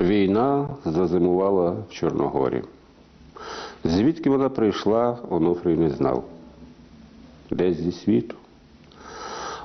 Війна зазимувала в Чорногорі. Звідки вона прийшла, Онуфрій не знав. Десь зі світу.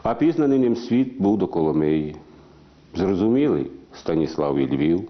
А пізнаний ним світ був до Коломиї. Зрозумілий Станіслав і Львів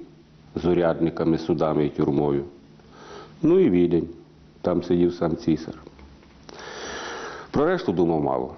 з урядниками, судами і тюрмою. Ну і відень. Там сидів сам цісар. Про решту думав мало.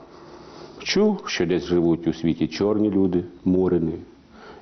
Чув, що десь живуть у світі чорні люди, мурини,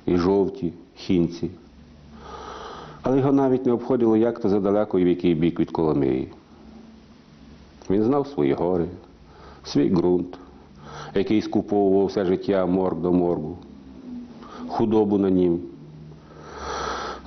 і жовті, хінці. Але його навіть не обходило, як то задалеко і в який бік від Коломиї. Він знав свої гори, свій ґрунт, який скуповував все життя морг до моргу, худобу на нім.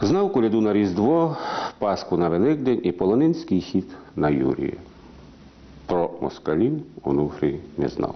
Знав коляду на Різдво, Пасху на Великдень і Полонинський хід на Юрія. Про москалів Онуфрій не знав.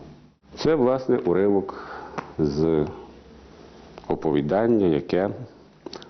Це, власне, уривок з оповідання, яке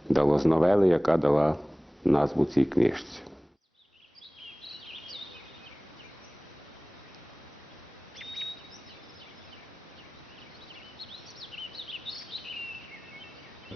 дало з новели, яка дала назву цій книжці.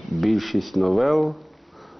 Більшість новел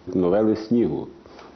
новели снігу.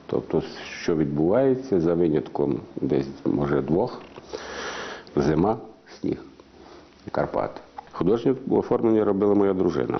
Тобто, що відбувається за винятком десь, може, двох зима, сніг, Карпати. Художнє оформлення робила моя дружина.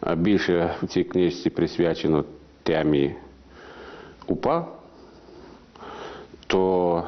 А більше в цій книжці присвячено темі УПА, то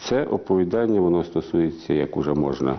це оповідання воно стосується, як уже можна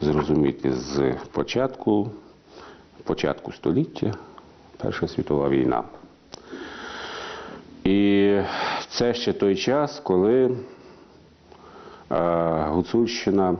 зрозуміти, з початку, початку століття, Перша світова війна. І це ще той час, коли е, Гуцульщина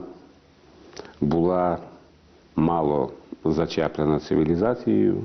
була мало зачеплена цивілізацією.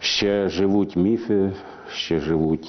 Ще живуть міфи, ще живуть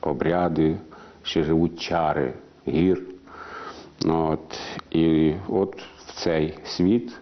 обряди, ще живуть чари гір. От, і от в цей світ,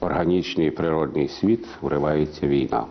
органічний природний світ, вривається війна.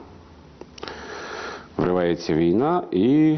Вривається війна і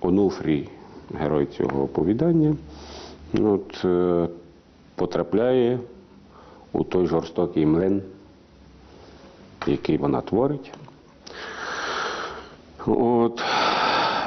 Онуфрій, герой цього оповідання, от, е, потрапляє у той жорстокий млин, який вона творить. От.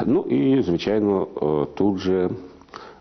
Ну і, звичайно, тут же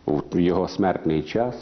в його смертний час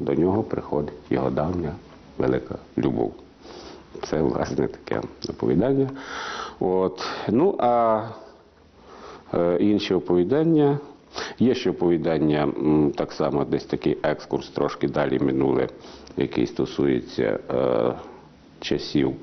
до нього приходить його давня велика любов. Це, власне, таке оповідання. От. Ну, а е, інші оповідання. Є ще оповідання, так само десь такий екскурс трошки далі минуле, який стосується е, часів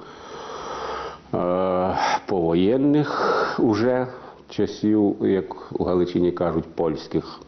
е, повоєнних уже часів, як у Галичині кажуть, польських.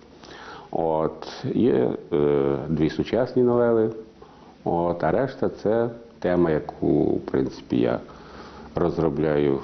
От, є е, дві сучасні новели, от, а решта це тема, яку, в принципі, я розробляю,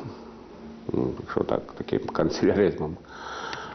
якщо так, таким канцеляризмом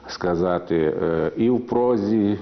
сказати, е, і в прозі,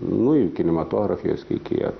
ну і в кінематографі, оскільки я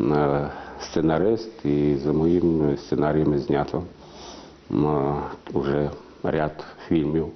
е, сценарист, і за моїм сценаріями знято вже ряд фільмів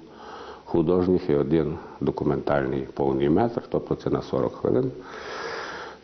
художніх і один документальний повний метр, тобто це на 40 хвилин,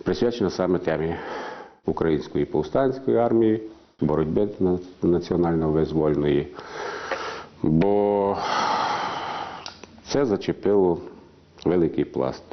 присвячено саме темі української повстанської армії, боротьби національно-визвольної. Бо це зачепило великий пласт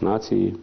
нації.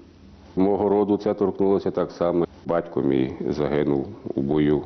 Мого роду це торкнулося так само. Батько мій загинув у бою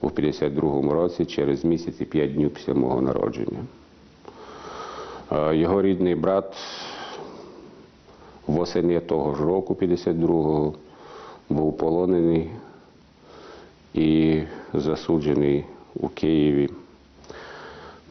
у 52-му році через місяць і 5 днів після мого народження. Е, Його рідний брат восени того ж року, 52-го, був полонений і засуджений у Києві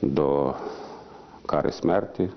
до кари смерті.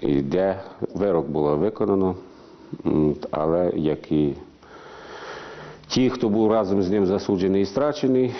І де вирок було виконано, але як і ті, хто був разом з ним засуджений і страчений,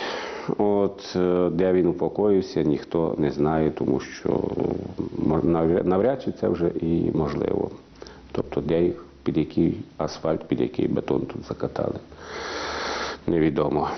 от, е, де він упокоївся, ніхто не знає, тому що навряд чи це вже і можливо. Тобто, де їх, під який асфальт, під який бетон тут закатали, невідомо.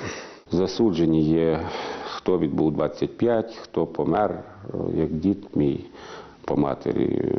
Засуджені є, хто відбув 25, хто помер, е, як дід мій по матері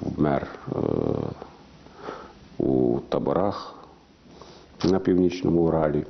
вмер е, у таборах на північному Уралі.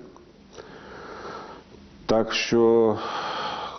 Так що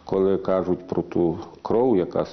коли кажуть про ту кров, яка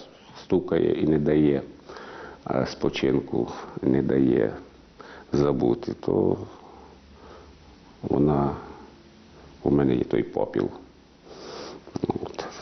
стукає і не дає спочинку, не дає забути, то вона у мене є той попіл.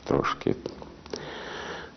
Трошки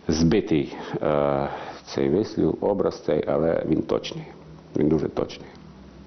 збитий е, цей вислів, образ цей, але він точний. Він дуже точний.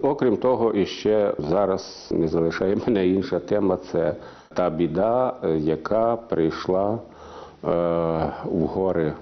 Окрім того, іще зараз не залишає мене інша тема це та біда, е, яка прийшла е, в гори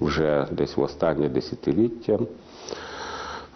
вже десь в останнє десятиліття,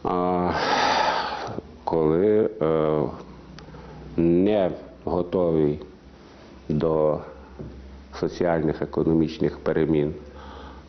а, коли е, не готовий до соціальних економічних перемін.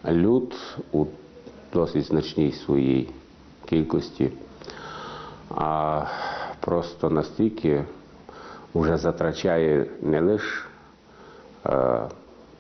Люд у досить значній своїй кількості, а просто настільки вже затрачає не лише е,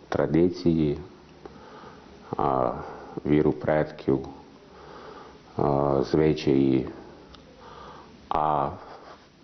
традиції, а віру предків, е, звичаї, а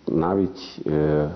навіть е,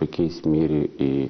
в якійсь мірі і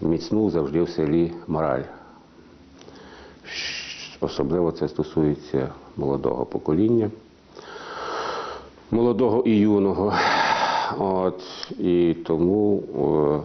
міцну завжди в селі мораль. Особливо це стосується молодого покоління, молодого і юного. От, і тому о,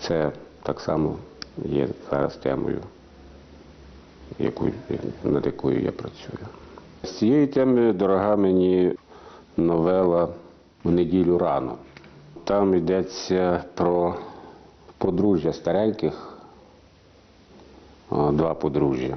це так само є зараз темою, яку, над якою я працюю. З цієї теми дорога мені новела в неділю рано. Там йдеться про подружжя стареньких, два подружжя,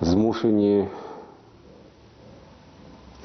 змушені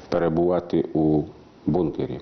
перебувати у бункері,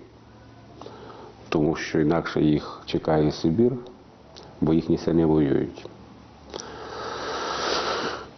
тому що інакше їх чекає Сибір, бо їхні сини воюють.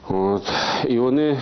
От. І вони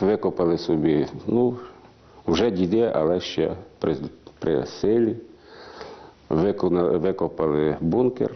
викопали собі, ну, вже діди, але ще при, при силі. Викопали бункер,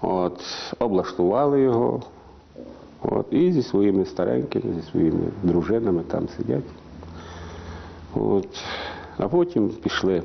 от, облаштували його, от, і зі своїми старенькими, зі своїми дружинами там сидять. От. А потім пішли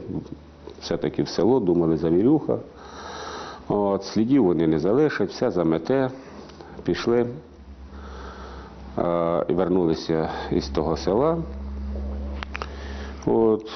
все-таки в село, думали завірюха. От, слідів вони не залишать, все замете. Пішли і вернулися із того села. От.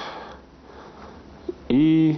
І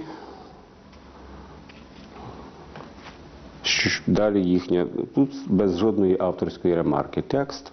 далі їхня, тут без жодної авторської ремарки. Текст,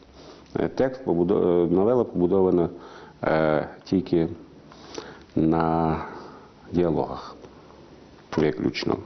е, текст побудо- е, новела побудована е, тільки на діалогах виключно.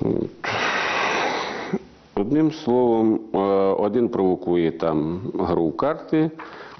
От. Одним словом, е, один провокує там гру в карти,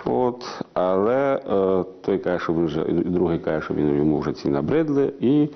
от, але е, той каже, що він вже, другий каже, що він йому вже ці набридли, і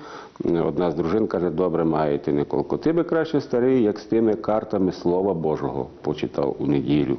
е, одна з дружин каже, добре маєте, Николко, ти би краще старий, як з тими картами Слова Божого почитав у неділю.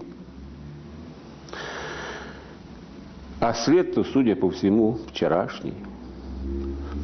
А след, то, судя по всему, вчерашний.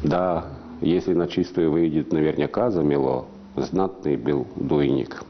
Да, если на чистую выйдет, наверняка замело. Знатный был дуйник.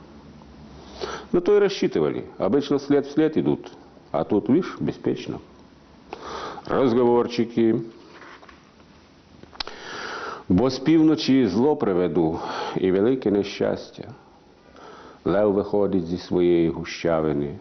На то и рассчитывали. Обычно след в след идут. А тут, видишь, беспечно. Розговорчики. Бо з півночі зло приведу і велике нещастя. Лев виходить зі своєї гущавини.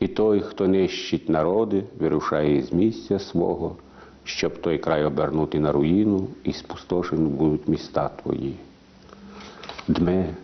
І той, хто нищить народи, вирушає із місця свого, щоб той край обернути на руїну, і спустошені будуть міста твої. Дме,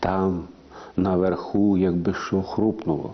там, наверху, якби що хрупнуло.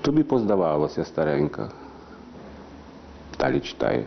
Тобі поздавалося, старенька. Далі читає.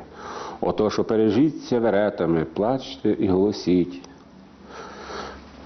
Ото, що пережіться веретами, плачте і голосіть.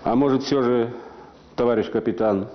А может, все же, товарищ капитан,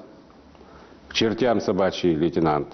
к чертям собачий лейтенант.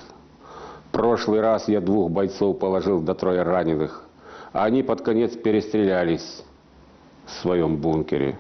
Прошлый раз я двух бойцов положил до трое раненых, а они под конец перестрелялись в своем бункере.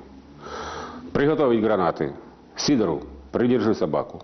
Приготовить гранаты. Сидору, придержи собаку.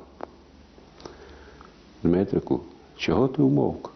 Дмитрику, чого ти умовк?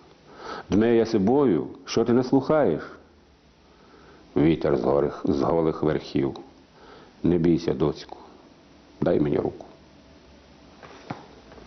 Дме я бою, що ти не слухаєш? Вітер з, горих, з голих верхів. Не бійся, доцьку. Дай мені руку.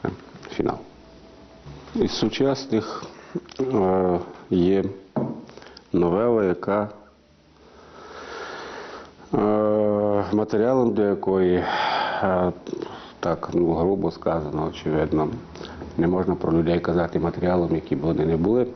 Е, Фінал. Із сучасних е, є новела, яка Матеріалом, до якої, е, так ну, грубо сказано, очевидно, не можна про людей казати матеріалом, які б вони не були. В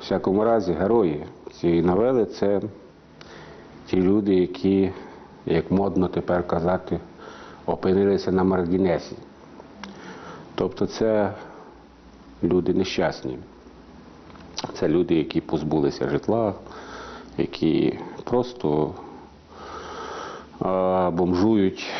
всякому разі, герої цієї новели це ті люди, які, як модно тепер казати, опинилися на маргінесі. Тобто це люди нещасні. Це люди, які позбулися житла, які просто а, бомжують.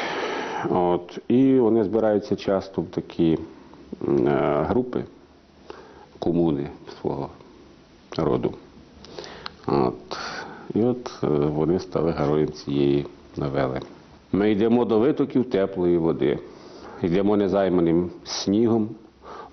От, і вони збираються часто в такі е, групи, комуни свого роду. От. І от е, вони стали героєм цієї новели. Ми йдемо до витоків теплої води, йдемо незайманим снігом,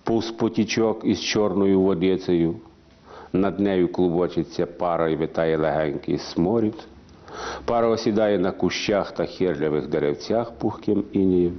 повз потічок із чорною водицею. Над нею клубочиться пара і витає легенький сморід. Пара осідає на кущах та хирлявих деревцях пухким інієм.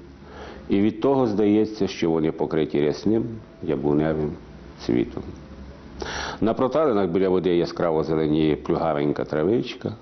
І від того здається, що вони покриті рясним яблуневим цвітом. На проталинах біля води яскраво зеленіє плюгавенька травичка,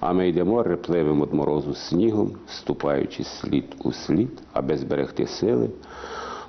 а ми йдемо репливим від морозу снігом, ступаючи слід у слід, аби зберегти сили,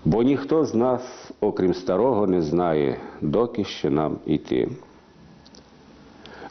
бо ніхто з нас, окрім старого, не знає, доки ще нам іти.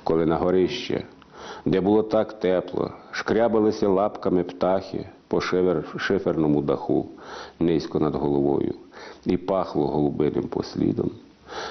Коли на горище, де було так тепло, шкрябалися лапками птахи по шиферному даху низько над головою, і пахло голубиним послідом.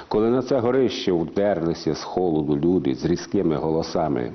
Коли на це горище вдерлися з холоду люди з різкими голосами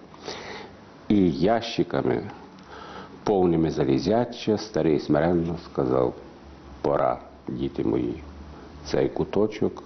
і ящиками, повними залізяча, старий смиренно сказав: пора, діти мої, цей куточок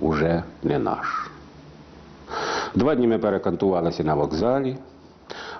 уже не наш. Два дні ми перекантувалися на вокзалі,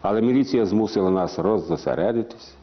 але міліція змусила нас роззосередитись,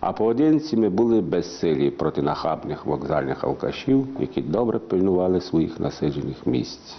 а поодинці ми були безсилі проти нахабних вокзальних алкашів, які добре пильнували своїх насиджених місць.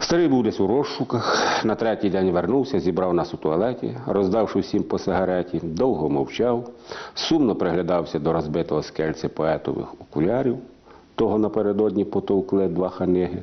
Старий був десь у розшуках, на третій день вернувся, зібрав нас у туалеті, роздавши всім по сигареті, довго мовчав, сумно приглядався до розбитого скельця поетових окулярів, того напередодні потовкли два ханиги.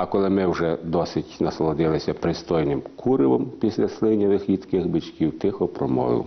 А коли ми вже досить насолодилися пристойним куривом після слинявих їдких бичків, тихо промовив.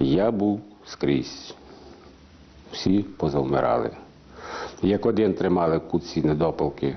Я був скрізь. Всі позавмирали. Як один тримали в кутці недопалки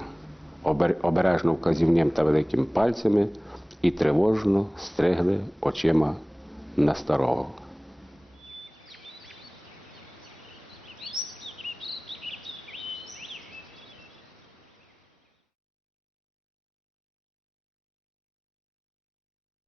обережно вказівним та великим пальцями і тривожно стригли очима на старого.